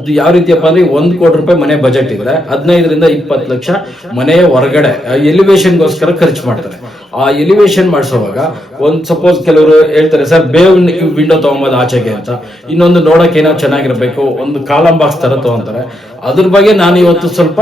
ಅದು ಯಾವ ರೀತಿಯಪ್ಪ ಅಂದ್ರೆ ಒಂದ್ ಕೋಟಿ ರೂಪಾಯಿ ಮನೆ ಬಜೆಟ್ ಇದ್ರೆ ಹದಿನೈದರಿಂದ ಇಪ್ಪತ್ತು ಲಕ್ಷ ಮನೆಯ ಹೊರಗಡೆ ಎಲಿವೇಶನ್ಗೋಸ್ಕರ ಖರ್ಚು ಮಾಡ್ತಾರೆ. ಆ ಎಲಿವೇಶನ್ ಮಾಡಿಸುವಾಗ ಒಂದ್ ಸಪೋಸ್ ಕೆಲವರು ಹೇಳ್ತಾರೆ, ಸರ್ ಬೇವ್ ವಿಂಡೋ ತಗೊಂಬೋದು ಆಚೆಗೆ ಅಂತ. ಇನ್ನೊಂದು ನೋಡಕ್ ಏನೋ ಚೆನ್ನಾಗಿರ್ಬೇಕು, ಒಂದು ಕಾಲಂ ಬಾಕ್ಸ್ ತರ ತಗೊಂತಾರೆ. ಅದ್ರ ಬಗ್ಗೆ ನಾನು ಇವತ್ತು ಸ್ವಲ್ಪ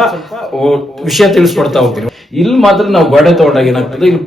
ವಿಷಯ ತಿಳಿಸ್ಕೊಡ್ತಾ ಹೋಗ್ತೀನಿ. ಇಲ್ಲಿ ಮಾತ್ರ ನಾವು ಗೋಡೆ ತಗೊಂಡಾಗ ಏನಾಗ್ತದೆ? ಇಲ್ಲಿ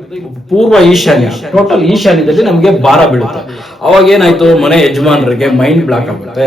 ಪೂರ್ವ ಈಶಾನ್ಯ ಟೋಟಲ್ ಈಶಾನ್ಯದಲ್ಲಿ ನಮಗೆ ಭಾರ ಬೀಳುತ್ತೆ. ಅವಾಗ ಏನಾಯ್ತು? ಮನೆ ಯಜಮಾನರಿಗೆ ಮೈಂಡ್ ಬ್ಲಾಕ್ ಆಗುತ್ತೆ.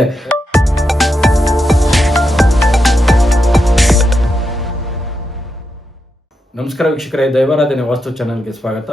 ನಮಸ್ಕಾರ ವೀಕ್ಷಕರೇ ದೈವಾರಾಧನೆ ವಾಸ್ತು ಚಾನಲ್ಗೆ ಸ್ವಾಗತ.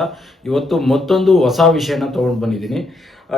ಇವತ್ತು ಮತ್ತೊಂದು ಹೊಸ ವಿಷಯನ ತೊಗೊಂಡು ಬಂದಿದ್ದೀನಿ.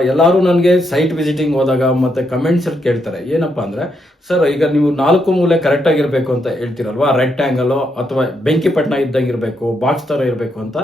ಎಲ್ಲರೂ ನನಗೆ ಸೈಟ್ ವಿಸಿಟಿಂಗ್ ಹೋದಾಗ ಮತ್ತೆ ಕಮೆಂಟ್ಸ್ ಅಲ್ಲಿ ಕೇಳ್ತಾರೆ. ಏನಪ್ಪಾ ಅಂದ್ರೆ, ಸರ್, ಈಗ ನೀವು ನಾಲ್ಕು ಮೂಲೆ ಕರೆಕ್ಟ್ ಆಗಿರ್ಬೇಕು ಅಂತ ಹೇಳ್ತೀರಲ್ವಾ? ರೆಕ್ಟ್ಯಾಂಗಲ್ ಅಥವಾ ಬೆಂಕಿ ಪಟ್ಟಣ ಇದ್ದಂಗೆ ಇರಬೇಕು ಬಾಕ್ಸ್ ಥರ ಇರಬೇಕು ಅಂತ?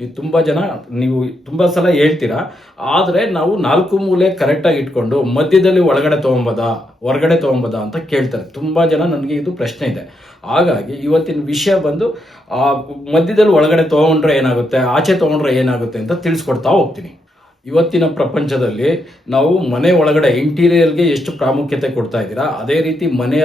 ನೀವು ತುಂಬಾ ಜನ, ನೀವು ತುಂಬಾ ಸಲ ಹೇಳ್ತೀರಾ. ಆದರೆ ನಾವು ನಾಲ್ಕು ಮೂಲೆ ಕರೆಕ್ಟಾಗಿ ಇಟ್ಕೊಂಡು ಮಧ್ಯದಲ್ಲಿ ಒಳಗಡೆ ತಗೊಂಬೋದ, ಹೊರಗಡೆ ತಗೊಂಬೋದ ಅಂತ ಕೇಳ್ತಾರೆ. ತುಂಬಾ ಜನ ನನಗೆ ಇದು ಪ್ರಶ್ನೆ ಇದೆ. ಹಾಗಾಗಿ ಇವತ್ತಿನ ವಿಷಯ ಬಂದು, ಆ ಮಧ್ಯದಲ್ಲಿ ಒಳಗಡೆ ತಗೊಂಡ್ರೆ ಏನಾಗುತ್ತೆ, ಆಚೆ ತಗೊಂಡ್ರೆ ಏನಾಗುತ್ತೆ ಅಂತ ತಿಳಿಸ್ಕೊಡ್ತಾ ಹೋಗ್ತೀನಿ. ಇವತ್ತಿನ ಪ್ರಪಂಚದಲ್ಲಿ ನಾವು ಮನೆ ಒಳಗಡೆ ಇಂಟೀರಿಯರ್ಗೆ ಎಷ್ಟು ಪ್ರಾಮುಖ್ಯತೆ ಕೊಡ್ತಾ ಇದ್ದೀರಾ, ಅದೇ ರೀತಿ ಮನೆಯ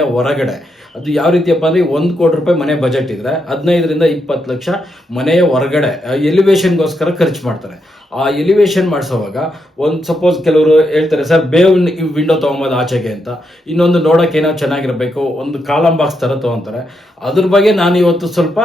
ಹೊರಗಡೆ. ಅದು ಯಾವ ರೀತಿಯಪ್ಪ ಅಂದರೆ, ಒಂದು ಕೋಟಿ ರೂಪಾಯಿ ಮನೆ ಬಜೆಟ್ ಇದ್ರೆ, ಹದಿನೈದರಿಂದ ಇಪ್ಪತ್ತು ಲಕ್ಷ ಮನೆಯ ಹೊರಗಡೆ ಎಲಿವೇಶನ್ಗೋಸ್ಕರ ಖರ್ಚು ಮಾಡ್ತಾರೆ. ಆ ಎಲಿವೇಶನ್ ಮಾಡಿಸೋವಾಗ, ಒಂದು ಸಪೋಸ್ ಕೆಲವರು ಹೇಳ್ತಾರೆ, ಸರ್, ಬೇವಿನ ವಿಂಡೋ ತಗೊಂಬೋದು ಆಚೆಗೆ ಅಂತ. ಇನ್ನೊಂದು ನೋಡೋಕೆ ಏನೋ ಚೆನ್ನಾಗಿರಬೇಕು, ಒಂದು ಕಾಲಂ ಬಾಕ್ಸ್ ಥರ ತೊಗೊತಾರೆ. ಅದ್ರ ಬಗ್ಗೆ ನಾನು ಇವತ್ತು ಸ್ವಲ್ಪ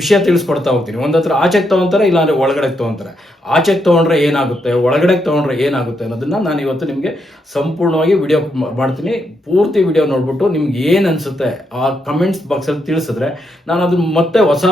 ವಿಷಯ ತಿಳಿಸ್ಕೊಡ್ತಾ ಹೋಗ್ತೀನಿ. ಒಂದು ಹತ್ರ ಆಚೆಗೆ ತಗೊಂತಾರೆ, ಇಲ್ಲಾಂದ್ರೆ ಒಳಗಡೆ ತೊಗೊತಾರೆ. ಆಚೆಗೆ ತೊಗೊಂಡ್ರೆ ಏನಾಗುತ್ತೆ ಒಳಗಡೆ ತೊಗೊಂಡ್ರೆ ಏನಾಗುತ್ತೆ ಅನ್ನೋದನ್ನ ನಾನು ಇವತ್ತು ನಿಮಗೆ ಸಂಪೂರ್ಣವಾಗಿ ವಿಡಿಯೋ ಮಾಡ್ತೀನಿ. ಪೂರ್ತಿ ವಿಡಿಯೋ ನೋಡ್ಬಿಟ್ಟು ನಿಮ್ಗೆ ಏನು ಅನಿಸುತ್ತೆ, ಆ ಕಮೆಂಟ್ಸ್ ಬಾಕ್ಸಲ್ಲಿ ತಿಳಿಸಿದ್ರೆ ನಾನು ಅದನ್ನ ಮತ್ತೆ ಹೊಸ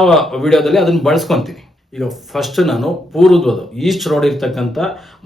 ವಿಡಿಯೋದಲ್ಲಿ ಅದನ್ನ ಬಳಸ್ಕೊಂತೀನಿ. ಈಗ ಫಸ್ಟ್ ನಾನು ಪೂರ್ವದ್ದು ಈಸ್ಟ್ ರೋಡ್ ಇರ್ತಕ್ಕಂಥ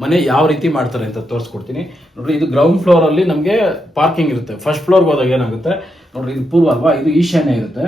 ಮನೆ ಯಾವ ರೀತಿ ಮಾಡ್ತಾರೆ ಅಂತ ತೋರಿಸ್ಕೊಡ್ತೀನಿ. ನೋಡ್ರಿ, ಇದು ಗ್ರೌಂಡ್ ಫ್ಲೋರ್ ಅಲ್ಲಿ ನಮಗೆ ಪಾರ್ಕಿಂಗ್ ಇರುತ್ತೆ. ಫಸ್ಟ್ ಫ್ಲೋರ್ಗೆ ಹೋದಾಗ ಏನಾಗುತ್ತೆ? ನೋಡ್ರಿ, ಇದು ಪೂರ್ವ ಅಲ್ವಾ? ಇದು ಈಶಾನ್ಯ ಇರುತ್ತೆ.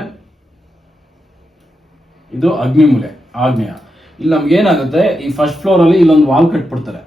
ಇದು ಅಗ್ನಿಮೂಲೆ, ಆಗ್ನೇಯ. ಇಲ್ಲಿ ನಮ್ಗೆ ಏನಾಗುತ್ತೆ? ಈ ಫಸ್ಟ್ ಫ್ಲೋರ್ ಅಲ್ಲಿ ಇಲ್ಲೊಂದು ವಾಲ್ ಕಟ್ಬಿಡ್ತಾರೆ.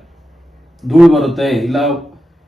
ಧೂಳು ಬರುತ್ತೆ, ಇಲ್ಲ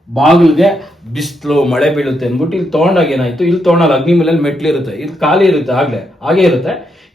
ಬಾಗಿಲಿಗೆ ಬಿಸಿಲು, ಮಳೆ ಬೀಳುತ್ತೆ ಅಂದ್ಬಿಟ್ಟು ಇಲ್ಲಿ ತೊಗೊಂಡಾಗ ಏನಾಯ್ತು? ಇಲ್ಲಿ ತೊಗೊಂಡಾಗ ಅಗ್ನಿ ಮೇಲೆ ಮೆಟ್ಲಿರುತ್ತೆ. ಇಲ್ಲಿ ಖಾಲಿ ಇರುತ್ತೆ, ಆಗ್ಲೇ, ಹಾಗೆ ಇರುತ್ತೆ.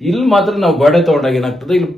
ಇಲ್ಲಿ ಮಾತ್ರ ನಾವು ಗೋಡೆ ತೊಗೊಂಡಾಗ ಏನಾಗ್ತದೆ? ಇಲ್ಲಿ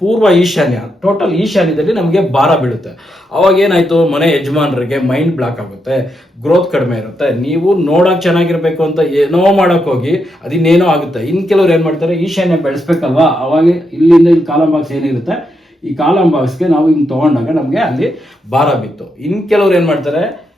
ಪೂರ್ವ ಈಶಾನ್ಯ ಟೋಟಲ್ ಈಶಾನ್ಯದಲ್ಲಿ ನಮಗೆ ಭಾರ ಬೀಳುತ್ತೆ. ಅವಾಗ ಏನಾಯ್ತು? ಮನೆ ಯಜಮಾನರಿಗೆ ಮೈಂಡ್ ಬ್ಲಾಕ್ ಆಗುತ್ತೆ ಗ್ರೋತ್ ಕಡಿಮೆ ಇರುತ್ತೆ. ನೀವು ನೋಡಕ್ ಚೆನ್ನಾಗಿರ್ಬೇಕು ಅಂತ ಏನೋ ಮಾಡಕ್ ಹೋಗಿ ಅದಿನ್ನೇನೋ ಆಗುತ್ತೆ. ಇನ್ ಕೆಲವ್ರು ಏನ್ ಮಾಡ್ತಾರೆ? ಈಶಾನ್ಯ ಬೆಳೆಸ್ಬೇಕಲ್ವಾ? ಅವಾಗ ಇಲ್ಲಿಂದ ಇಲ್ಲಿ ಕಾಲಂ ಬಾಕ್ಸ್ ಏನಿರುತ್ತೆ? ಈ ಕಾಲಂ ಬಾಕ್ಸ್ಗೆ ನಾವು ಹಿಂಗೆ ತಗೊಂಡಾಗ ನಮಗೆ ಅಲ್ಲಿ ಭಾರ ಬಿತ್ತು. ಇನ್ ಕೆಲವ್ರು ಏನ್ ಮಾಡ್ತಾರೆ?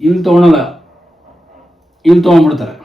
ಇಲ್ಲಿ ತಗೊಳಲ್ಲ. ಇಲ್ಲಿ ತಗೊಂಡ್ಬಿಡ್ತಾರೆ.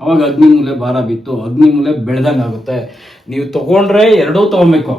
ಅವಾಗ ಅಗ್ನಿ ಮೂಲೆ ಭಾರ ಬಿತ್ತು. ಅಗ್ನಿ ಮೂಲೆ ಬೆಳೆದಂಗೆ ಆಗುತ್ತೆ ನೀವು ತಗೊಂಡ್ರೆ ಎರಡೂ ತಗೊಬೇಕು.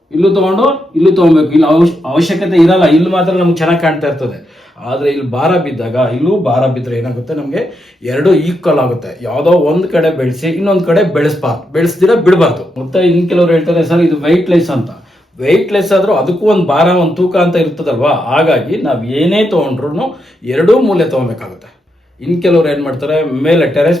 ಇಲ್ಲೂ ತಗೊಂಡು, ಇಲ್ಲೂ ತಗೊಬೇಕು. ಇಲ್ಲಿ ಅವಶ್ಯ ಅವಶ್ಯಕತೆ ಇರಲ್ಲ. ಇಲ್ಲಿ ಮಾತ್ರ ನಮ್ಗೆ ಚೆನ್ನಾಗಿ ಕಾಣ್ತಾ ಇರ್ತದೆ. ಆದ್ರೆ ಇಲ್ಲಿ ಭಾರ ಬಿದ್ದಾಗ, ಇಲ್ಲೂ ಭಾರ ಬಿದ್ದರೆ ಏನಾಗುತ್ತೆ? ನಮಗೆ ಎರಡು ಈಕ್ವಲ್ ಆಗುತ್ತೆ. ಯಾವುದೋ ಒಂದು ಕಡೆ ಬೆಳೆಸಿ, ಇನ್ನೊಂದು ಕಡೆ ಬೆಳೆಸ್ಬಾರ್ದು. ಬೆಳೆಸ್ದಿರ ಬಿಡಬಾರ್ದು. ಮತ್ತೆ ಇನ್ ಕೆಲವ್ರು ಹೇಳ್ತಾರೆ, ಸರ್, ಇದು ವೆಯ್ಟ್ ಲೆಸ್ ಅಂತ. ವೆಯ್ಟ್ ಲೆಸ್ ಆದ್ರೂ ಅದಕ್ಕೂ ಒಂದು ಭಾರ, ಒಂದು ತೂಕ ಅಂತ ಇರ್ತದಲ್ವಾ? ಹಾಗಾಗಿ ನಾವು ಏನೇ ತಗೊಂಡ್ರು ಎರಡೂ ಮೂಲೆ ತಗೊಬೇಕಾಗುತ್ತೆ. ಇನ್ ಕೆಲವ್ರು ಏನ್ ಮಾಡ್ತಾರೆ, ಮೇಲೆ ಟೆರೆಸ್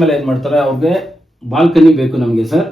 ಮೇಲೆ ಏನು ಮಾಡ್ತಾರೆ, ಅವ್ರಿಗೆ ಬಾಲ್ಕನಿ ಬೇಕು ನಮಗೆ ಸರ್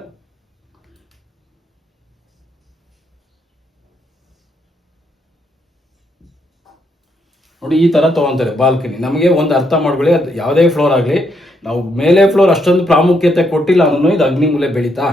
ನೋಡಿ, ಈ ತರ ತಗೊಂತಾರೆ ಬಾಲ್ಕನಿ ನಮಗೆ ಒಂದು ಅರ್ಥ ಮಾಡ್ಕೊಳ್ಳಿ, ಅದು ಯಾವುದೇ ಫ್ಲೋರ್ ಆಗಲಿ, ನಾವು ಮೇಲೆ ಫ್ಲೋರ್ ಅಷ್ಟೊಂದು ಪ್ರಾಮುಖ್ಯತೆ ಕೊಟ್ಟಿಲ್ಲ ಅನ್ನೋ ಇದು ಅಗ್ನಿಮೂಲೆ ಬೆಳೀತಾ.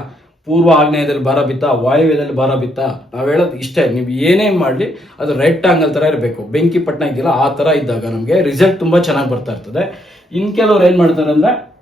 ಪೂರ್ವ ಆಗ್ನೇಯದಲ್ಲಿ ಭಾರ ಬಿತ್ತ, ವಾಯುವ್ಯದಲ್ಲಿ ಭಾರ ಬಿತ್ತಾ, ನಾವು ಹೇಳೋದು ಇಷ್ಟೇ, ನೀವು ಏನೇ ಮಾಡಲಿ, ಅದು ರೈಟ್ ಆಂಗಲ್ ತರ ಇರಬೇಕು. ಬೆಂಕಿ ಪಟ್ಟಣ ಇದೆಯಲ್ಲ, ಆ ತರ ಇದ್ದಾಗ ನಮಗೆ ರಿಸಲ್ಟ್ ತುಂಬಾ ಚೆನ್ನಾಗಿ ಬರ್ತಾ ಇರ್ತದೆ. ಇನ್ ಕೆಲವ್ರು ಏನು ಮಾಡ್ತಾರೆ ಅಂದ್ರೆ,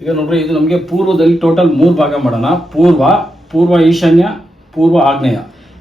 ಈಗ ನೋಡ್ರಿ, ಇದು ನಮಗೆ ಪೂರ್ವದಲ್ಲಿ ಟೋಟಲ್ ಮೂರು ಭಾಗ ಮಾಡೋಣ. ಪೂರ್ವ ಪೂರ್ವ ಈಶಾನ್ಯ, ಪೂರ್ವ ಆಗ್ನೇಯ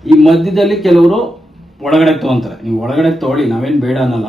ಈ ಮಧ್ಯದಲ್ಲಿ ಕೆಲವರು ಒಳಗಡೆ ತಗೊಂತಾರೆ. ನೀವು ಒಳಗಡೆ ತೊಗೊಳ್ಳಿ, ನಾವೇನು ಬೇಡ ಅನ್ನಲ್ಲ.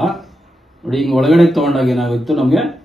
ನೋಡಿ, ಹಿಂಗೆ ಒಳಗಡೆ ತಗೊಂಡಾಗ ಏನಾಗುತ್ತೆ ನಮಗೆ?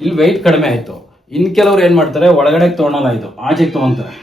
ಇಲ್ಲಿ ವೆಯ್ಟ್ ಕಡಿಮೆ ಆಯಿತು. ಇನ್ನು ಕೆಲವ್ರು ಏನು ಮಾಡ್ತಾರೆ ಒಳಗಡೆ ತೊಗೊಳಲ್ಲ ಇದು, ಆಚೆಗೆ ತೊಗೊಂತಾರೆ.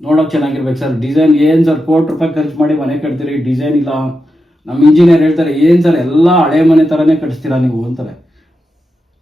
ನೋಡೋಕೆ ಚೆನ್ನಾಗಿರ್ಬೇಕು ಸರ್. ಡಿಸೈನ್ ಏನು ಸರ್, ಕೋಟಿ ರೂಪಾಯಿ ಖರ್ಚು ಮಾಡಿ ಮನೆ ಕಟ್ತೀರಿ, ಡಿಸೈನ್ ಇಲ್ಲ. ನಮ್ಮ ಇಂಜಿನಿಯರ್ ಹೇಳ್ತಾರೆ, ಏನು ಸರ್, ಎಲ್ಲ ಹಳೆ ಮನೆ ಥರನೇ ಕಟ್ಸ್ತೀರಾ ನೀವು ಅಂತಾರೆ.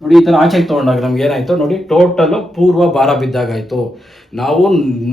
ನೋಡಿ, ಈ ಥರ ಆಚೆಗೆ ತೊಗೊಂಡಾಗ ನಮ್ಗೆ ಏನಾಯ್ತು? ನೋಡಿ ಟೋಟಲ್ ಪೂರ್ವ ಭಾರ ಬಿದ್ದಾಗಾಯ್ತು. ನಾವು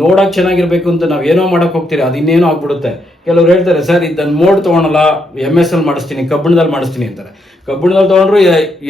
ನೋಡಕ್ ಚೆನ್ನಾಗಿರ್ಬೇಕು ಅಂತ ನಾವು ಏನೋ ಮಾಡಕ್ ಹೋಗ್ತೀರಿ, ಅದು ಇನ್ನೇನೋ ಆಗ್ಬಿಡುತ್ತೆ. ಕೆಲವ್ರು ಹೇಳ್ತಾರೆ, ಸರ್ ಇದನ್ನ ಮೋಡ್ ತೊಗೊಳಲ್ಲ ಎಂ ಎಸ್ ಎಲ್ ಮಾಡಿಸ್ತೀನಿ ಕಬ್ಬಿಣದಲ್ಲಿ ಮಾಡಿಸ್ತೀನಿ ಅಂತಾರೆ. ಕಬ್ಬಿಣದಲ್ಲಿ ತೊಗೊಂಡ್ರು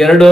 ಎರಡು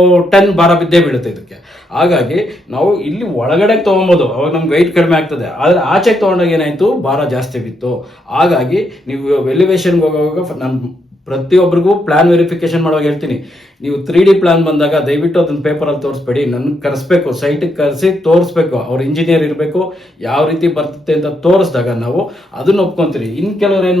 ಟನ್ ಭಾರ ಬಿದ್ದೇ ಬೀಳುತ್ತೆ ಇದಕ್ಕೆ. ಹಾಗಾಗಿ ನಾವು ಇಲ್ಲಿ ಒಳಗಡೆ ತೊಗೊಬೋದು, ಅವಾಗ ನಮ್ಗೆ ವೆಯ್ಟ್ ಕಡಿಮೆ ಆಗ್ತದೆ. ಆದರೆ ಆಚೆಗೆ ತಗೊಂಡಾಗ ಏನಾಯ್ತು? ಭಾರ ಜಾಸ್ತಿ ಬಿತ್ತು. ಹಾಗಾಗಿ ನೀವು ಎಲಿವೇಶನ್ಗೆ ಹೋಗುವಾಗ, ನಾನು ಪ್ರತಿಯೊಬ್ಬರಿಗೂ ಪ್ಲಾನ್ ವೆರಿಫಿಕೇಶನ್ ಮಾಡುವಾಗ ಹೇಳ್ತೀನಿ. ನೀವು ತ್ರೀ ಡಿ ಪ್ಲಾನ್ ಬಂದಾಗ ದಯವಿಟ್ಟು ಅದನ್ನ ಪೇಪರಲ್ಲಿ ತೋರಿಸ್ಬೇಡಿ. ನನ್ನ ಕರೆಸ್ಬೇಕು ಸೈಟಿಗೆ ಕರೆಸಿ ತೋರಿಸ್ಬೇಕು. ಅವ್ರ ಇಂಜಿನಿಯರ್ ಇರಬೇಕು, ಯಾವ ರೀತಿ ಬರ್ತದೆ ಅಂತ ತೋರಿಸಿದಾಗ ನಾವು ಅದನ್ನ ಒಪ್ಕೊಂತೀರಿ. ಇನ್ ಕೆಲವ್ರು ಏನು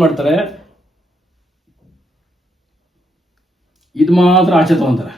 ಮಾಡ್ತಾರೆ? ಇದು ಮಾತ್ರ ಆಚೆ ತಗೊಂತಾರೆ.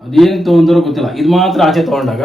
ಅದೇನು ತೊಗೊಂತಾರೋ ಗೊತ್ತಿಲ್ಲ. ಇದು ಮಾತ್ರ ಆಚೆ ತೊಗೊಂಡಾಗ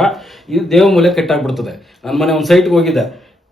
ಇದು ದೇವ ಮೂಲೆ ಕೆಟ್ಟಾಗ್ಬಿಡ್ತದೆ. ನನ್ನ ಮನೆ ಒಂದು ಸೈಟ್ಗೆ ಹೋಗಿದ್ದೆ.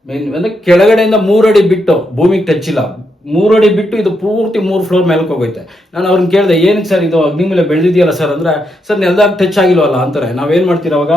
ಮೇನ್ ಅಂದ್ರೆ ಕೆಳಗಡೆಯಿಂದ ಮೂರಡಿ ಬಿಟ್ಟು ಭೂಮಿಗೆ ಟಚ್ ಇಲ್ಲ. ಮೂರಡಿ ಬಿಟ್ಟು ಇದು ಪೂರ್ತಿ ಮೂರು ಫ್ಲೋರ್ ಮೇಲಕ್ಕೆ ಹೋಗೈತೆ. ನಾನು ಅವ್ರನ್ನ ಕೇಳಿದೆ, ಏನಕ್ಕೆ ಸರ್ ಇದು ಅಗ್ನಿ ಮೇಲೆ ಬೆಳೆದಿದೆಯಲ್ಲ ಸರ್? ಅಂದ್ರೆ, ಸರ್ ನೆಲದಾಗ ಟಚ್ ಆಗಿಲ್ವಲ್ಲ? ಅಂತಾರೆ. ನಾವೇನು ಮಾಡ್ತೀವಿ ಅವಾಗ?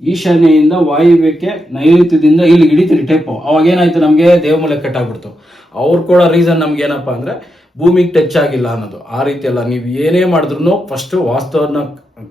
ಈಶಾನ್ಯದಿಂದ ವಾಯುವ್ಯಕ್ಕೆ ನೈಋತ್ಯದಿಂದ ಇಲ್ಲಿ ಹಿಡಿತೀರಿ ಟೇಪು. ಅವಾಗ ಏನಾಯ್ತು? ನಮಗೆ ಕಟ್ ಕಟ್ಟಾಗ್ಬಿಡ್ತು. ಅವ್ರು ಕೊಡೋ ರೀಸನ್ ನಮ್ಗೆ ಏನಪ್ಪ ಅಂದ್ರೆ, ಭೂಮಿಗೆ ಟಚ್ ಆಗಿಲ್ಲ ಅನ್ನೋದು. ಆ ರೀತಿ ಅಲ್ಲ ನೀವು ಏನೇ ಮಾಡಿದ್ರು ಫಸ್ಟ್ ವಾಸ್ತವನ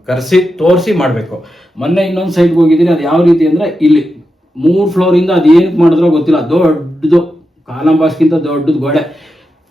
ಕರೆಸಿ, ತೋರಿಸಿ ಮಾಡಬೇಕು. ಮೊನ್ನೆ ಇನ್ನೊಂದು ಸೈಡ್ಗೆ ಹೋಗಿದ್ದೀನಿ. ಅದು ಯಾವ ರೀತಿ ಅಂದ್ರೆ, ಇಲ್ಲಿ ಮೂರು ಫ್ಲೋರಿಂದ ಅದು ಏನಕ್ಕೆ ಮಾಡಿದ್ರೋ ಗೊತ್ತಿಲ್ಲ. ದೊಡ್ಡದು. ಕಾಲಂಬಾಸ್ಗಿಂತ ದೊಡ್ಡದು ಗೋಡೆ.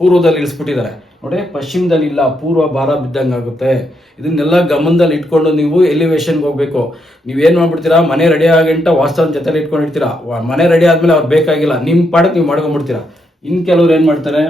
ಪೂರ್ವದಲ್ಲಿ ಇಳಿಸ್ಬಿಟ್ಟಿದ್ದಾರೆ. ನೋಡಿ, ಪಶ್ಚಿಮದಲ್ಲಿ ಇಲ್ಲ, ಪೂರ್ವ ಭಾರ ಬಿದ್ದಂಗೆ ಆಗುತ್ತೆ. ಇದನ್ನೆಲ್ಲ ಗಮನದಲ್ಲಿ ಇಟ್ಕೊಂಡು ನೀವು ಎಲಿವೇಶನ್ಗೆ ಹೋಗ್ಬೇಕು. ನೀವೇನು ಮಾಡ್ಬಿಡ್ತೀರಾ? ಮನೆ ರೆಡಿ ಆಗಂಟ ವಾಸ್ತವನ ಜೊತೆಲಿ ಇಟ್ಕೊಂಡಿರ್ತೀರಾ ಮನೆ ರೆಡಿ ಆದಮೇಲೆ ಅವ್ರು ಬೇಕಾಗಿಲ್ಲ. ನಿಮ್ಮ ಪಾಡಕ್ಕೆ ನೀವು ಮಾಡ್ಕೊಂಡ್ಬಿಡ್ತೀರಾ? ಇನ್ನು ಕೆಲವ್ರು ಏನು ಮಾಡ್ತಾರೆ?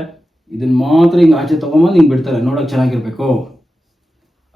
ಇದನ್ನ ಮಾತ್ರ ಹಿಂಗೆ ಆಚೆ ತೊಗೊಂಬಂದು ಹಿಂಗೆ ಬಿಡ್ತಾರೆ. ನೋಡೋಕೆ ಚೆನ್ನಾಗಿರ್ಬೇಕು.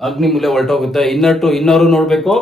ಅಗ್ನಿ ಮೂಲೆ ಹೊರಟೋಗುತ್ತೆ. ಇನ್ನಟ್ಟು ಇನ್ನವರು ನೋಡಬೇಕು.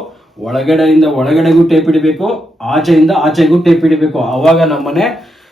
ಒಳಗಡೆಯಿಂದ ಒಳಗಡೆಗೂ ಟೇಪ್ ಹಿಡಿಬೇಕು. ಆಚೆಯಿಂದ ಆಚೆಗೂ ಟೇಪ್ ಹಿಡಿಬೇಕು. ಅವಾಗ ನಮ್ಮನೆ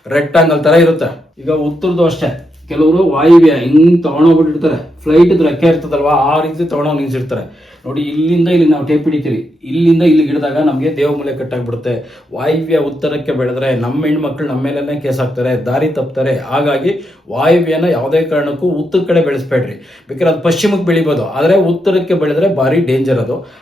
ರೆಕ್ಟಾಂಗಲ್ ತರ ಇರುತ್ತೆ. ಈಗ ಉತ್ತರದ್ದು ಅಷ್ಟೇ. ಕೆಲವರು ವಾಯುವ್ಯ ಹಿಂಗ್ ತಗೊಂಡೋಗ್ಬಿಟ್ಟಿರ್ತಾರೆ ಫ್ಲೈಟ್ ರೆಕ್ಕೆ ಇರ್ತದಲ್ವಾ? ಆ ರೀತಿ ತಗೊಂಡೋಗಿ ನಿಲ್ಸಿರ್ತಾರೆ. ನೋಡಿ, ಇಲ್ಲಿಂದ ಇಲ್ಲಿ ನಾವು ಟೇಪ್ ಹಿಡಿತೀವಿ. ಇಲ್ಲಿಂದ ಇಲ್ಲಿ ಹಿಡಿದಾಗ ನಮಗೆ ದೇವಮೂಲೆ ಕಟ್ಟಾಗ್ಬಿಡುತ್ತೆ. ವಾಯುವ್ಯ ಉತ್ತರಕ್ಕೆ ಬೆಳೆದ್ರೆ ನಮ್ಮ ಹೆಣ್ಮಕ್ಳು ನಮ್ಮ ಮೇಲೆನೇ ಕೇಸ್ ಹಾಕ್ತಾರೆ, ದಾರಿ ತಪ್ತಾರೆ. ಹಾಗಾಗಿ ವಾಯುವ್ಯನ ಯಾವುದೇ ಕಾರಣಕ್ಕೂ ಉತ್ತರ ಕಡೆ ಬೆಳೆಸ್ಬೇಡ್ರಿ. ಬೇಕಾದ್ರೆ ಅದು ಪಶ್ಚಿಮಕ್ಕೆ ಬೆಳಿಬೋದು. ಆದರೆ ಉತ್ತರಕ್ಕೆ ಬೆಳೆದ್ರೆ ಭಾರಿ ಡೇಂಜರ್ ಅದು.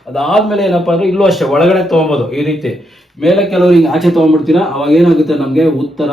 ಅದಾದ್ಮೇಲೆ ಏನಪ್ಪಾ ಅಂದ್ರೆ ಇಲ್ಲೂ ಅಷ್ಟೇ, ಒಳಗಡೆ ತೊಗೊಬೋದು ಈ ರೀತಿ. ಮೇಲೆ ಕೆಲವರು ಹಿಂಗೆ ಆಚೆ ತೊಗೊಂಡ್ಬಿಡ್ತೀರಾ? ಅವಾಗ ಏನಾಗುತ್ತೆ ನಮಗೆ? ಉತ್ತರ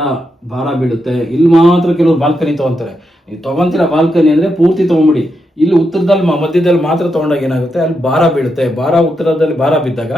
ಭಾರ ಬೀಳುತ್ತೆ. ಇಲ್ಲಿ ಮಾತ್ರ ಕೆಲವರು ಬಾಲ್ಕನಿ ತೊಗೊಂತಾರೆ. ನೀವು ತೊಗೊಂತೀರಾ ಬಾಲ್ಕನಿ ಅಂದರೆ ಪೂರ್ತಿ ತೊಗೊಂಬಿಡಿ. ಇಲ್ಲಿ ಉತ್ತರದಲ್ಲಿ ಮಧ್ಯದಲ್ಲಿ ಮಾತ್ರ ತೊಗೊಂಡಾಗ ಏನಾಗುತ್ತೆ? ಅಲ್ಲಿ ಭಾರ ಬೀಳುತ್ತೆ. ಭಾರ ಉತ್ತರದಲ್ಲಿ ಭಾರ ಬಿದ್ದಾಗ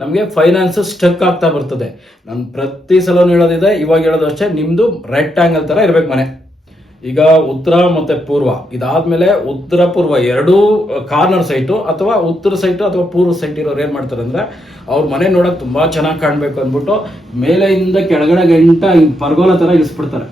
ನಮಗೆ ಫೈನಾನ್ಸ್ ಸ್ಟಕ್ ಆಗ್ತಾ ಬರ್ತದೆ. ನಾನು ಪ್ರತಿ ಸಲನೂ ಹೇಳೋದಿದೆ, ಇವಾಗ ಹೇಳೋದು ಅಷ್ಟೇ ನಿಮ್ಮದು ರೆಕ್ಟ್ಯಾಂಗಲ್ ಥರ ಇರಬೇಕು ಮನೆ. ಈಗ ಉತ್ತರ ಮತ್ತೆ ಪೂರ್ವ. ಇದಾದ್ಮೇಲೆ ಉತ್ತರ ಪೂರ್ವ ಎರಡೂ ಕಾರ್ನರ್ ಸೈಟು ಅಥವಾ ಉತ್ತರ ಸೈಟು ಅಥವಾ ಪೂರ್ವ ಸೈಟ್ ಇರೋರು ಏನ್ ಮಾಡ್ತಾರೆ ಅಂದರೆ ಅವ್ರ ಮನೆ ನೋಡಕ್ಕೆ ತುಂಬಾ ಚೆನ್ನಾಗಿ ಕಾಣಬೇಕು ಅಂದ್ಬಿಟ್ಟು ಮೇಲೆಯಿಂದ ಕೆಳಗಡೆ ಗಂಟ ಪರ್ಗೋಲ ಥರ ಇಳಿಸ್ಬಿಡ್ತಾರೆ.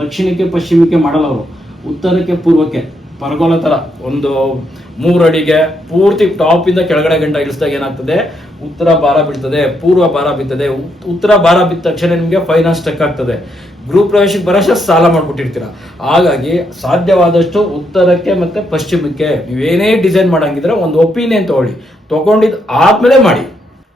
ದಕ್ಷಿಣಕ್ಕೆ ಪಶ್ಚಿಮಕ್ಕೆ ಮಾಡಲ್ಲ ಅವರು, ಉತ್ತರಕ್ಕೆ ಪೂರ್ವಕ್ಕೆ. ಪರ್ಗೋಲ ತರ ಒಂದು ಮೂರು ಅಡಿಗೆ ಪೂರ್ತಿ ಟಾಪ್ ಇಂದ ಕೆಳಗಡೆ ಗಂಟ ಇಳಿಸಿದಾಗ ಏನಾಗ್ತದೆ? ಉತ್ತರ ಭಾರ ಬೀಳ್ತದೆ, ಪೂರ್ವ ಭಾರ ಬಿತ್ತದೆ ಉತ್- ಉತ್ತರ ಭಾರ ಬಿದ್ದ ತಕ್ಷಣ ನಿಮಗೆ ಫೈನಾನ್ಸ್ ಸ್ಟಕ್ ಆಗ್ತದೆ. ಗೃಹ ಪ್ರವೇಶಕ್ಕೆ ಬರೋಷ್ಟು ಸಾಲ ಮಾಡ್ಬಿಟ್ಟಿರ್ತೀರ. ಹಾಗಾಗಿ ಸಾಧ್ಯವಾದಷ್ಟು ಉತ್ತರಕ್ಕೆ ಮತ್ತೆ ಪಶ್ಚಿಮಕ್ಕೆ ನೀವೇನೇ ಡಿಸೈನ್ ಮಾಡಂಗಿದ್ರೆ ಒಂದು ಒಪಿನಿಯನ್ ತಗೊಳ್ಳಿ. ತಗೊಂಡಿದ್ ಆದ್ಮೇಲೆ ಮಾಡಿ.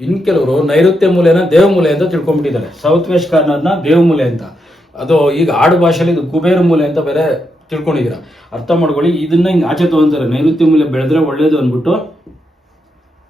ಇನ್ ಕೆಲವರು ನೈಋತ್ಯ ಮೂಲೆನ ದೇವಮೂಲೆ ಅಂತ ತಿಳ್ಕೊಂಡ್ಬಿಟ್ಟಿದ್ದಾರೆ. ಸೌತ್ ವೆಸ್ಟ್ ಕಾರ್ನರ್ನ ದೇವಮೂಲೆ ಅಂತ. ಅದು ಈಗ ಆಡು ಭಾಷೆಯಲ್ಲಿ ಇದು ಕುಬೇರ ಮೂಲೆ ಅಂತ ಬೇರೆ ತಿಳ್ಕೊಂಡಿದ್ದೀರಾ? ಅರ್ಥ ಮಾಡ್ಕೊಳ್ಳಿ, ಇದನ್ನ ಹಿಂಗೆ ಆಚೆ ತಗೊಂತಾರೆ. ನೈಋತ್ಯ ಮೂಲೆ ಬೆಳೆದ್ರೆ ಒಳ್ಳೇದು ಅಂದ್ಬಿಟ್ಟು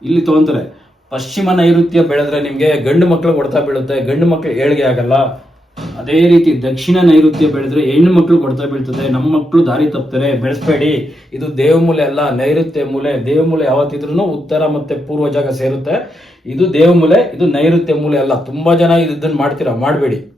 ಇಲ್ಲಿ ತಗೊಂತಾರೆ. ಪಶ್ಚಿಮ ನೈಋತ್ಯ ಬೆಳೆದ್ರೆ ನಿಮಗೆ ಗಂಡು ಮಕ್ಳಿಗೆ ಹೊಡೆತ ಬೀಳುತ್ತೆ, ಗಂಡು ಮಕ್ಳು ಏಳಿಗೆ ಆಗಲ್ಲ. ಅದೇ ರೀತಿ ದಕ್ಷಿಣ ನೈಋತ್ಯ ಬೆಳೆದ್ರೆ ಹೆಣ್ಣು ಮಕ್ಳು ಕೊಡ್ತಾ ಬೀಳ್ತದೆ, ನಮ್ಮ ಮಕ್ಕಳು ದಾರಿ ತಪ್ತಾರೆ. ಬೆಳೆಸ್ಬೇಡಿ. ಇದು ದೇವಮೂಲೆ ಅಲ್ಲ, ನೈಋತ್ಯ ಮೂಲೆ. ದೇವಮೂಲೆ ಯಾವತ್ತಿದ್ರೂ ಉತ್ತರ ಮತ್ತೆ ಪೂರ್ವ ಜಾಗ ಸೇರುತ್ತೆ. ಇದು ದೇವಮೂಲೆ ಇದು ನೈಋತ್ಯ ಮೂಲೆ ಅಲ್ಲ. ತುಂಬಾ ಜನ ಇದನ್ನ ಮಾಡ್ತೀರಾ? ಮಾಡಬೇಡಿ.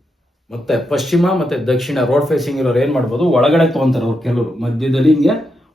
ಮತ್ತೆ ಪಶ್ಚಿಮ ಮತ್ತೆ ದಕ್ಷಿಣ ರೋಡ್ ಫೇಸಿಂಗ್ ಇರೋರು ಏನ್ ಮಾಡ್ಬೋದು? ಒಳಗಡೆ ತಗೊಂತಾರೆ ಅವ್ರು ಕೆಲವರು. ಮಧ್ಯದಲ್ಲಿ ಹಿಂಗೆ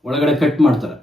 ಒಳಗಡೆ ಕಟ್ ಮಾಡ್ತಾರೆ.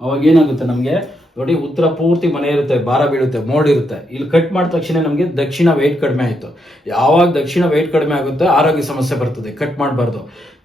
ಅವಾಗ ಏನಾಗುತ್ತೆ ನಮಗೆ? ನೋಡಿ, ಉತ್ತರ ಪೂರ್ತಿ ಮನೆ ಇರುತ್ತೆ, ಭಾರ ಬೀಳುತ್ತೆ, ಮೋಡ್ ಇರುತ್ತೆ. ಇಲ್ಲಿ ಕಟ್ ಮಾಡಿದ ತಕ್ಷಣ ನಮಗೆ ದಕ್ಷಿಣ ವೆಯ್ಟ್ ಕಡಿಮೆ ಆಯಿತು. ಯಾವಾಗ ದಕ್ಷಿಣ ವೆಯ್ಟ್ ಕಡಿಮೆ ಆಗುತ್ತೆ, ಆರೋಗ್ಯ ಸಮಸ್ಯೆ ಬರ್ತದೆ ಕಟ್ ಮಾಡಬಾರ್ದು.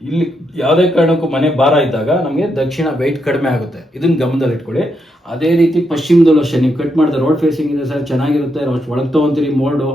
ಇಲ್ಲಿ ಯಾವುದೇ ಕಾರಣಕ್ಕೂ ಮನೆ ಭಾರ ಇದ್ದಾಗ ನಮಗೆ ದಕ್ಷಿಣ ವೆಯ್ಟ್ ಕಡಿಮೆ ಆಗುತ್ತೆ. ಇದನ್ನ ಗಮನದಲ್ಲಿ ಇಟ್ಕೊಳ್ಳಿ. ಅದೇ ರೀತಿ ಪಶ್ಚಿಮದಲ್ಲೂ ಅಷ್ಟೇ, ನೀವು ಕಟ್ ಮಾಡಿದ ರೋಡ್ ಫೇಸಿಂಗ್ ಇದೆ ಸರ್ ಚೆನ್ನಾಗಿರುತ್ತೆ, ಒಳಗೆ ತೊಗೊಂತೀರಿ ಮೋಲ್ಡು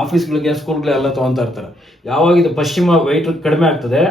ಆಫೀಸ್ಗಳಿಗೆ ಸ್ಕೂಲ್ಗಳೆಲ್ಲ ತೊಗೊಂತಾ ಇರ್ತಾರೆ. ಯಾವಾಗ ಇದು ಪಶ್ಚಿಮ ವೆಯ್ಟ್ ಕಡಿಮೆ ಆಗ್ತದೆ,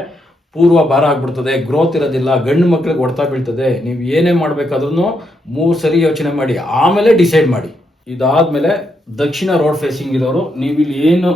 ಪೂರ್ವ ಭಾರ ಆಗ್ಬಿಡ್ತದೆ ಗ್ರೋತ್ ಇರೋದಿಲ್ಲ, ಗಂಡು ಮಕ್ಳಿಗೆ ಹೊಡ್ತಾ ಬೀಳ್ತದೆ, ನೀವು ಏನೇ ಮಾಡ್ಬೇಕಾದ್ರೂ ಮೂರು ಸರಿ ಯೋಚನೆ ಮಾಡಿ, ಆಮೇಲೆ ಡಿಸೈಡ್ ಮಾಡಿ. ಇದಾದ್ಮೇಲೆ ದಕ್ಷಿಣ ರೋಡ್ ಫೇಸಿಂಗ್ ಇರೋರು ನೀವು ಇಲ್ಲಿ ಏನು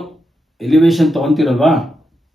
ಎಲಿವೇಶನ್ ತಗೊಂತೀರಲ್ವಾ?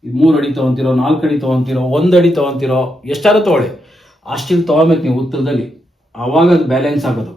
ಇದು ಮೂರು ಅಡಿ ತಗೊಂತಿರೋ, ನಾಲ್ಕು ಅಡಿ ತಗೊಂತಿರೋ, ಒಂದು ಅಡಿ ತಗೊಂತಿರೋ, ಎಷ್ಟಾದ್ರೂ ತಗೊಳ್ಳಿ. ಅಷ್ಟಿಲ್ಲಿ ತಗೊಬೇಕು ನೀವು ಉತ್ತರದಲ್ಲಿ. ಆವಾಗ ಅದು ಬ್ಯಾಲೆನ್ಸ್ ಆಗೋದು.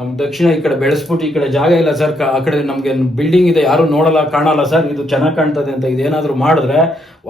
ನಮ್ ದಕ್ಷಿಣ ಈ ಕಡೆ ಬೆಳೆಸ್ಬಿಟ್ಟು ಈ ಕಡೆ ಜಾಗ ಇಲ್ಲ ಸರ್. ಆ ಕಡೆ ನಮಗೆ ಬಿಲ್ಡಿಂಗ್ ಇದೆ. ಯಾರು ನೋಡಲ್ಲ, ಕಾಣಲ್ಲ ಸರ್. ಇದು ಚೆನ್ನಾಗಿ ಕಾಣ್ತದೆ ಅಂತ ಇದೇನಾದ್ರೂ ಮಾಡಿದ್ರೆ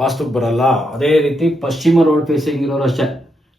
ವಾಸ್ತುಕ್ ಬರಲ್ಲ. ಅದೇ ರೀತಿ ಪಶ್ಚಿಮ ರೋಡ್ ಫೇಸಿಂಗ್ ಇರೋರು ಅಷ್ಟೇ.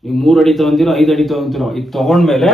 ನೀವು ಮೂರು ಅಡಿ ತಗೊಂತಿರೋ, ಐದು ಅಡಿ ತಗೊಂತಿರೋ, ಇದು ತಗೊಂಡ್ಮೇಲೆ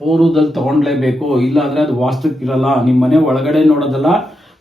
ಪೂರ್ವದಲ್ಲಿ ತಗೊಂಡ್ಲೇಬೇಕು. ಇಲ್ಲ ಅಂದ್ರೆ ಅದು ವಾಸ್ತುಕ್ ಇರಲ್ಲ. ನಿಮ್ಮ ಮನೆ ಒಳಗಡೆ ನೋಡೋದಲ್ಲ,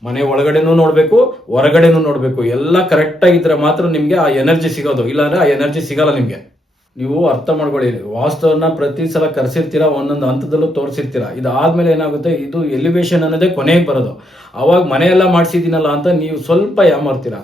ಮನೆ ಒಳಗಡೆನೂ ನೋಡಬೇಕು, ಹೊರಗಡೆನೂ ನೋಡಬೇಕು. ಎಲ್ಲ ಕರೆಕ್ಟ್ ಆಗಿದ್ರೆ ಮಾತ್ರ ನಿಮಗೆ ಆ ಎನರ್ಜಿ ಸಿಗೋದು. ಇಲ್ಲಾಂದ್ರೆ ಆ ಎನರ್ಜಿ ಸಿಗಲ್ಲ ನಿಮ್ಗೆ. ನೀವು ಅರ್ಥ ಮಾಡ್ಕೊಳ್ಳಿ. ವಾಸ್ತವನ್ನ ಪ್ರತಿ ಸಲ ಕರೆಸಿರ್ತೀರಾ, ಒಂದೊಂದು ಹಂತದಲ್ಲೂ ತೋರಿಸಿರ್ತೀರಾ. ಇದಾದ್ಮೇಲೆ ಏನಾಗುತ್ತೆ, ಇದು ಎಲಿವೇಶನ್ ಅನ್ನೋದೇ ಕೊನೆಗೆ ಬರೋದು. ಅವಾಗ ಮನೆಯೆಲ್ಲ ಮಾಡಿಸಿದ್ದೀನಲ್ಲ ಅಂತ ನೀವು ಸ್ವಲ್ಪ ಯಾಮಾರ್ತೀರಾ.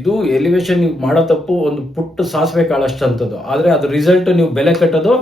ಇದು ಎಲಿವೇಶನ್ ನೀವು ಮಾಡೋ ತಪ್ಪು ಒಂದು ಪುಟ್ಟ ಸಾಸಿವೆ ಕಾಳು ಅಂತದ್ದು ಆದರೆ ಅದು ರಿಸಲ್ಟ್ ನೀವು ಬೆಲೆ ಕಟ್ಟೋದು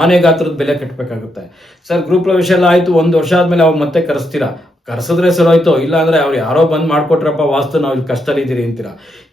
ಆನೆ ಗಾತ್ರದ ಬೆಲೆ ಕಟ್ಟಬೇಕಾಗುತ್ತೆ ಸರ್ ಗ್ರೂಪ್ ಪ್ರವೇಶ ಎಲ್ಲ ಆಯಿತು, ಒಂದು ವರ್ಷ ಆದಮೇಲೆ ಅವಾಗ ಮತ್ತೆ ಕರೆಸ್ತೀರಾ? ಕರ್ಸಿದ್ರೆ ಸರೋಯ್ತು ಇಲ್ಲ ಅಂದ್ರೆ ಅವ್ರು ಯಾರೋ ಬಂದ್ ಮಾಡ್ಕೊಟ್ರಪ್ಪ ವಾಸ್ತು, ನಾವು ಇಲ್ಲಿ ಇದ್ದೀರಿ ಅಂತೀರಾ?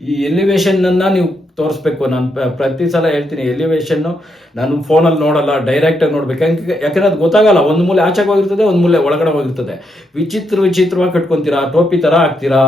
ಈ ಎಲಿವೇಶನ್ ಅನ್ನ ನೀವು ತೋರಿಸ್ಬೇಕು. ನಾನು ಪ್ರತಿ ಸಲ ಹೇಳ್ತೀನಿ ಎಲಿವೇಶನ್ನು ನಾನು ಫೋನಲ್ಲಿ ನೋಡಲ್ಲ ಡೈರೆಕ್ಟಾಗಿ ನೋಡ್ಬೇಕು. ಯಾಕೆ, ಯಾಕಂದ್ರೆ ಅದು ಗೊತ್ತಾಗಲ್ಲ. ಒಂದು ಮೂಲೆ ಆಚೆಗೆ ಹೋಗಿರ್ತದೆ, ಒಂದು ಮೂಲೆ ಒಳಗಡೆ ಹೋಗಿರ್ತದೆ. ವಿಚಿತ್ರ ವಿಚಿತ್ರವಾಗಿ ಕಟ್ಕೊಂತೀರಾ? ಟೋಪಿ ಥರ ಹಾಕ್ತೀರಾ?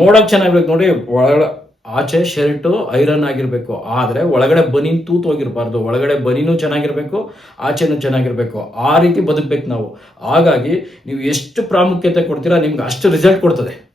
ನೋಡೋಕೆ ಚೆನ್ನಾಗಿರ್ಬೇಕು ನೋಡಿ ಒಳ ಆಚೆ ಶರ್ಟು ಐರನ್ ಆಗಿರಬೇಕು. ಆದರೆ ಒಳಗಡೆ ಬನೀನ್ ತೂತು ಹೋಗಿರಬಾರ್ದು. ಒಳಗಡೆ ಬನೀನು ಚೆನ್ನಾಗಿರಬೇಕು, ಆಚೆನೂ ಚೆನ್ನಾಗಿರಬೇಕು. ಆ ರೀತಿ ಬದುಕಬೇಕು ನಾವು. ಹಾಗಾಗಿ ನೀವು ಎಷ್ಟು ಪ್ರಾಮುಖ್ಯತೆ ಕೊಡ್ತೀರಾ, ನಿಮ್ಗೆ ಅಷ್ಟು ರಿಸಲ್ಟ್ ಕೊಡ್ತದೆ.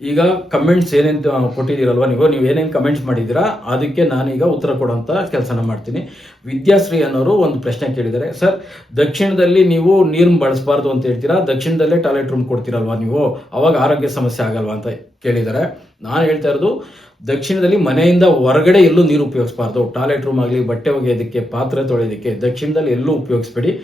ಈಗ ಕಮೆಂಟ್ಸ್ ಏನೇನು ಕೊಟ್ಟಿದ್ದೀರಲ್ವ ನೀವು? ನೀವು ಏನೇನು ಕಮೆಂಟ್ಸ್ ಮಾಡಿದ್ದೀರಾ? ಅದಕ್ಕೆ ನಾನೀಗ ಉತ್ತರ ಕೊಡೋಂಥ ಕೆಲಸನ ಮಾಡ್ತೀನಿ. ವಿದ್ಯಾಶ್ರೀ ಅನ್ನೋರು ಒಂದು ಪ್ರಶ್ನೆ ಕೇಳಿದ್ದಾರೆ. ಸರ್, ದಕ್ಷಿಣದಲ್ಲಿ ನೀವು ನೀರನ್ನು ಬಳಸಬಾರ್ದು ಅಂತ ಹೇಳ್ತೀರಾ? ದಕ್ಷಿಣದಲ್ಲೇ ಟಾಯ್ಲೆಟ್ ರೂಮ್ ಕೊಡ್ತೀರಲ್ವ ನೀವು? ಅವಾಗ ಆರೋಗ್ಯ ಸಮಸ್ಯೆ ಆಗಲ್ವಾ? ಅಂತ ಕೇಳಿದ್ದಾರೆ. ನಾನು ಹೇಳ್ತಾ ಇರೋದು, ದಕ್ಷಿಣದಲ್ಲಿ ಮನೆಯಿಂದ ಹೊರಗಡೆ ಎಲ್ಲೂ ನೀರು ಉಪಯೋಗಿಸಬಾರ್ದು. ಟಾಯ್ಲೆಟ್ ರೂಮ್ ಆಗಲಿ, ಬಟ್ಟೆ ಒಗೆಯೋದಕ್ಕೆ, ಪಾತ್ರೆ ತೊಳೆಯೋದಕ್ಕೆ ದಕ್ಷಿಣದಲ್ಲಿ ಎಲ್ಲೂ ಉಪಯೋಗಿಸ್ಬೇಡಿ.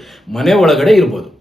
ಮನೆ ಒಳಗಡೆ ಇರ್ಬೋದು.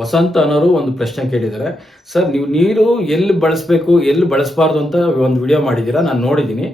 ವಸಂತ ಅನ್ನೋರು ಒಂದು ಪ್ರಶ್ನೆ ಕೇಳಿದ್ದಾರೆ. ಸರ್, ನೀವು ನೀರು ಎಲ್ಲಿ ಬಳಸಬೇಕು, ಎಲ್ಲಿ ಬಳಸಬಾರ್ದು ಅಂತ ಒಂದು ವಿಡಿಯೋ ಮಾಡಿದ್ದೀರಾ? ನಾನು ನೋಡಿದ್ದೀನಿ.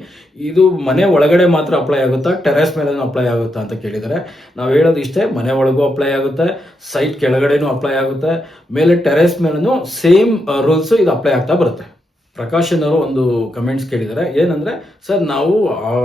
ಇದು ಮನೆ ಒಳಗಡೆ ಮಾತ್ರ ಅಪ್ಲೈ ಆಗುತ್ತಾ, ಟೆರೆಸ್ ಮೇಲೆ ಅಪ್ಲೈ ಆಗುತ್ತಾ ಅಂತ ಕೇಳಿದ್ದಾರೆ. ನಾವು ಹೇಳೋದು ಇಷ್ಟೇ, ಮನೆ ಒಳಗೂ ಅಪ್ಲೈ ಆಗುತ್ತೆ, ಸೈಟ್ ಕೆಳಗಡೆನೂ ಅಪ್ಲೈ ಆಗುತ್ತೆ, ಮೇಲೆ ಟೆರೆಸ್ ಮೇಲೂ ಸೇಮ್ ರೂಲ್ಸು ಇದು ಅಪ್ಲೈ ಆಗ್ತಾ ಬರುತ್ತೆ. ಪ್ರಕಾಶನ್ ಅವರು ಒಂದು ಕಮೆಂಟ್ಸ್ ಕೇಳಿದ್ದಾರೆ. ಏನಂದ್ರೆ, ಸರ್, ನಾವು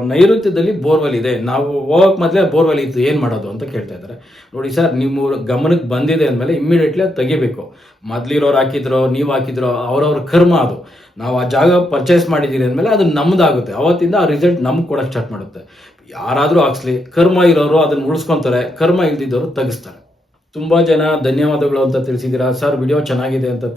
ನೈಋತ್ಯದಲ್ಲಿ ಬೋರ್ವೆಲ್ ಇದೆ. ನಾವು ಹೋಗಕ್ ಮೊದಲೇ ಬೋರ್ವೆಲ್ ಇತ್ತು. ಏನು ಮಾಡೋದು? ಅಂತ ಕೇಳ್ತಾ ಇದ್ದಾರೆ. ನೋಡಿ ಸರ್, ನಿಮ್ಮ ಗಮನಕ್ಕೆ ಬಂದಿದೆ ಅಂದಮೇಲೆ ಇಮ್ಮಿಡಿಯೇಟ್ಲಿ ಅದು ತೆಗಿಬೇಕು. ಮೊದ್ಲಿರೋರು ಹಾಕಿದ್ರೋ, ನೀವು ಹಾಕಿದ್ರೋ, ಅವ್ರವ್ರ ಕರ್ಮ ಅದು. ನಾವು ಆ ಜಾಗ ಪರ್ಚೇಸ್ ಮಾಡಿದ್ದೀರಿ ಅಂದಮೇಲೆ ಅದು ನಮ್ದಾಗುತ್ತೆ. ಅವತ್ತಿಂದ ಆ ರಿಸಲ್ಟ್ ನಮ್ಗೆ ಕೊಡಕ್ಕೆ ಸ್ಟಾರ್ಟ್ ಮಾಡುತ್ತೆ. ಯಾರಾದರೂ ಹಾಕ್ಸ್ಲಿ. ಕರ್ಮ ಇರೋರು ಅದನ್ನ ಉಳಿಸ್ಕೊಂತಾರೆ. ಕರ್ಮ ಇಲ್ದಿದ್ದವರು ತೆಗಿಸ್ತಾರೆ. ತುಂಬ ಜನ ಧನ್ಯವಾದಗಳು ಅಂತ ತಿಳಿಸಿದ್ದೀರಾ ಸರ್, ವಿಡಿಯೋ ಚೆನ್ನಾಗಿದೆ ಅಂತ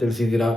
ತಿಳಿಸಿದ್ದೀರಾ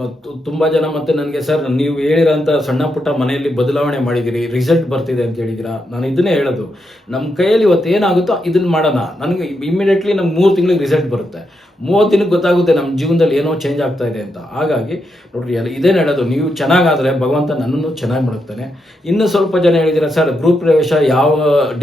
ಮತ್ತು ತುಂಬ ಜನ ಮತ್ತೆ ನನಗೆ, ಸರ್, ನೀವು ಹೇಳಿರೋಂಥ ಸಣ್ಣ ಪುಟ್ಟ ಮನೆಯಲ್ಲಿ ಬದಲಾವಣೆ ಮಾಡಿದ್ದೀರಿ ರಿಸಲ್ಟ್ ಬರ್ತಿದೆ ಅಂತ ಹೇಳಿದ್ದೀರಾ ನಾನು ಇದನ್ನೇ ಹೇಳೋದು. ನಮ್ಮ ಕೈಯಲ್ಲಿ ಇವತ್ತು ಏನಾಗುತ್ತೋ ಇದನ್ನ ಮಾಡೋಣ. ನನಗೆ ಇಮಿಡಿಯೇಟ್ಲಿ ನಮ್ಗೆ ಮೂರು ತಿಂಗಳಿಗೆ ರಿಸಲ್ಟ್ ಬರುತ್ತೆ. ಮೂವತ್ತು ದಿನಕ್ಕೆ ಗೊತ್ತಾಗುತ್ತೆ ನಮ್ಮ ಜೀವನದಲ್ಲಿ ಏನೋ ಚೇಂಜ್ ಆಗ್ತಾ ಇದೆ ಅಂತ. ಹಾಗಾಗಿ ನೋಡ್ರಿ ಎಲ್ಲ ಇದೇ ನಡೆದು ನೀವು ಚೆನ್ನಾಗಾದರೆ ಭಗವಂತ ನನ್ನನ್ನು ಚೆನ್ನಾಗಿ ಮಾಡುತ್ತಾನೆ ಇನ್ನು ಸ್ವಲ್ಪ ಜನ ಹೇಳಿದ್ದೀರಾ ಸರ್ ಗ್ರೂಪ್ ಪ್ರವೇಶ ಯಾವ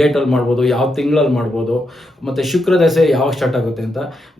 ಡೇಟಲ್ಲಿ ಮಾಡ್ಬೋದು, ಯಾವ ತಿಂಗಳಲ್ಲಿ ಮಾಡ್ಬೋದು, ಮತ್ತು ಶುಕ್ರ ದಶೆ ಯಾವಾಗ ಸ್ಟಾರ್ಟ್ ಆಗುತ್ತೆ ಅಂತ.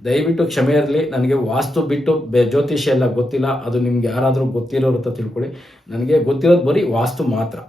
ದಯವಿಟ್ಟು ಕ್ಷಮೆ ಇರಲಿ. ನನಗೆ ವಾಸ್ತು ಬಿಟ್ಟು ಜ್ಯೋತಿಷ್ಯ ಎಲ್ಲ ಗೊತ್ತಿಲ್ಲ. ಅದು ನಿಮ್ಗೆ ಯಾರಾದರೂ ಗೊತ್ತಿರೋರು ಅಂತ ತಿಳ್ಕೊಳ್ಳಿ. ನನಗೆ ಗೊತ್ತಿರೋದು ಬರೀ ವಾಸ್ತು ಮಾತ್ರ.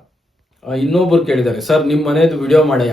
ಆ, ಇನ್ನೊಬ್ರು ಕೇಳಿದ್ದಾರೆ ಸರ್ ನಿಮ್ಮ ಮನೆಯದು ವಿಡಿಯೋ ಮಾಡಿ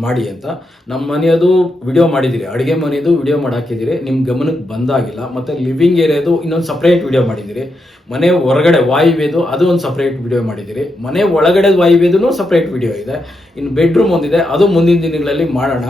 ಮಾಡಿ ಅಂತ. ನಮ್ಮ ಮನೆಯದು ವಿಡಿಯೋ ಮಾಡಿದ್ದೀರಿ ಅಡುಗೆ ಮನೆಯದು ವಿಡಿಯೋ ಮಾಡಾಕಿದ್ದೀರಿ ನಿಮ್ಮ ಗಮನಕ್ಕೆ ಬಂದಾಗಿಲ್ಲ ಮತ್ತು ಲಿವಿಂಗ್ ಏರಿಯಾದು ಇನ್ನೊಂದು ಸಪ್ರೇಟ್ ವಿಡಿಯೋ ಮಾಡಿದ್ದೀರಿ. ಮನೆ ಹೊರಗಡೆ ವಾಯುವೇದು ಅದು ಒಂದು ಸಪ್ರೇಟ್ ವಿಡಿಯೋ ಮಾಡಿದ್ದೀರಿ. ಮನೆ ಒಳಗಡೆ ವಾಯುವೇದೂ ಸಪ್ರೇಟ್ ವಿಡಿಯೋ ಇದೆ. ಇನ್ನು ಬೆಡ್ರೂಮ್ ಒಂದಿದೆ ಅದು ಮುಂದಿನ ದಿನಗಳಲ್ಲಿ ಮಾಡೋಣ.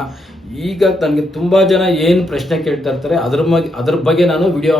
ಈಗ ನನಗೆ ತುಂಬ ಜನ ಏನು ಪ್ರಶ್ನೆ ಕೇಳ್ತಾ ಇರ್ತಾರೆ, ಅದ್ರ ಬಗ್ಗೆ ಅದ್ರ ಬಗ್ಗೆ ನಾನು ವಿಡಿಯೋ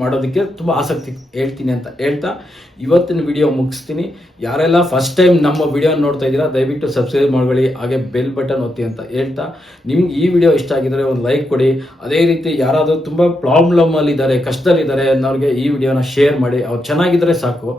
ಮಾಡೋದಕ್ಕೆ ತುಂಬ ಆಸಕ್ತಿ ಹೇಳ್ತೀನಿ ಅಂತ ಹೇಳ್ತಾ, ಇವತ್ತಿನ ವಿಡಿಯೋ ಮುಗಿಸ್ತೀನಿ. ಯಾರೆಲ್ಲ ಫಸ್ಟ್ ಟೈಮ್ ನಮ್ಮ ವಿಡಿಯೋ ನೋಡ್ತಾ ಇದ್ದೀರಾ, ದಯವಿಟ್ಟು ಸಬ್ಸ್ಕ್ರೈಬ್ ಮಾಡ್ಕೊಳ್ಳಿ, ಹಾಗೆ ಬೆಲ್ ಬಟನ್ ಒತ್ತಿ ಅಂತ ಹೇಳ್ತಾ. ನಿಮ್ಗೆ ಈ ವಿಡಿಯೋ ಇಷ್ಟ ಆಗಿದ್ರೆ ಒಂದು ಲೈಕ್ ಕೊಡಿ. ಅದೇ ರೀತಿ ಯಾರಾದರೂ ತುಂಬ ಇದ್ದಾರೆ ಕಷ್ಟದಲ್ಲಿದ್ದಾರೆ ಅನ್ನೋರಿಗೆ ಈ ವಿಡಿಯೋನ ಶೇರ್ ಮಾಡಿ. ಅವ್ರು ಚೆನ್ನಾಗಿದ್ರೆ ಸಾಕು.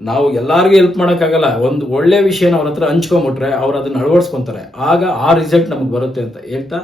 ನಾವು ಎಲ್ಲರಿಗೂ ಹೆಲ್ಪ್ ಮಾಡೋಕ್ಕಾಗಲ್ಲ. ಒಂದು ಒಳ್ಳೆ ವಿಷಯನ ಅವ್ರ ಹತ್ರ ಹಂಚ್ಕೊಂಬಿಟ್ರೆ ಅವ್ರು ಅದನ್ನ ಅಳವಡಿಸ್ಕೊತಾರೆ ಆಗ ಆ ರಿಸಲ್ಟ್ ನಮಗೆ ಬರುತ್ತೆ ಅಂತ ಹೇಳ್ತಾ,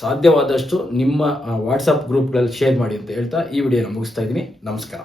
ಸಾಧ್ಯವಾದಷ್ಟು ನಿಮ್ಮ ವಾಟ್ಸಪ್ ಗ್ರೂಪ್ಗಳಲ್ಲಿ ಶೇರ್ ಮಾಡಿ ಅಂತ ಹೇಳ್ತಾ ಈ ವಿಡಿಯೋನ ಮುಗಿಸ್ತಾ ಇದ್ದೀನಿ. ನಮಸ್ಕಾರ.